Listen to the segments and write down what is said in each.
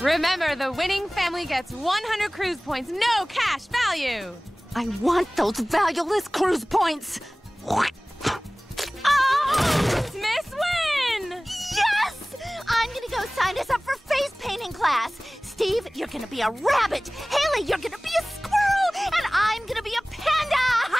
Remember, the winning family gets 100 cruise points, no cash value. I want those valueless cruise points. Oh! Miss Win! Yes! I'm gonna go sign us up for face painting class. Steve, you're gonna be a rabbit. Hayley, you're gonna be a squirrel. And I'm gonna be a panda.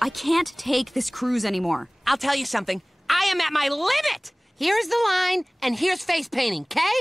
I can't take this cruise anymore. I'll tell you something. I am at my limit. Here's the line, and here's face painting, okay?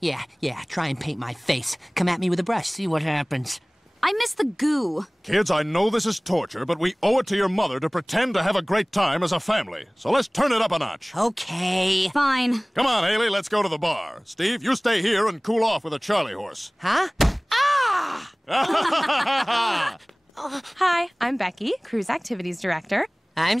Yeah, yeah, try and paint my face. Come at me with a brush, see what happens. I miss the goo. Kids, I know this is torture, but we owe it to your mother to pretend to have a great time as a family. So let's turn it up a notch. Okay. Fine. Come on, Hayley, let's go to the bar. Steve, you stay here and cool off with a Charlie horse. Huh? Ah! Hi, I'm Becky, Cruise Activities Director. I'm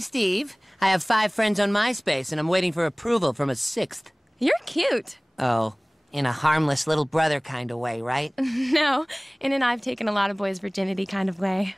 Steve. I have five friends on MySpace, and I'm waiting for approval from a sixth. You're cute. Oh, in a harmless little brother kind of way, right? no, in an I've taken a lot of boys' virginity kind of way.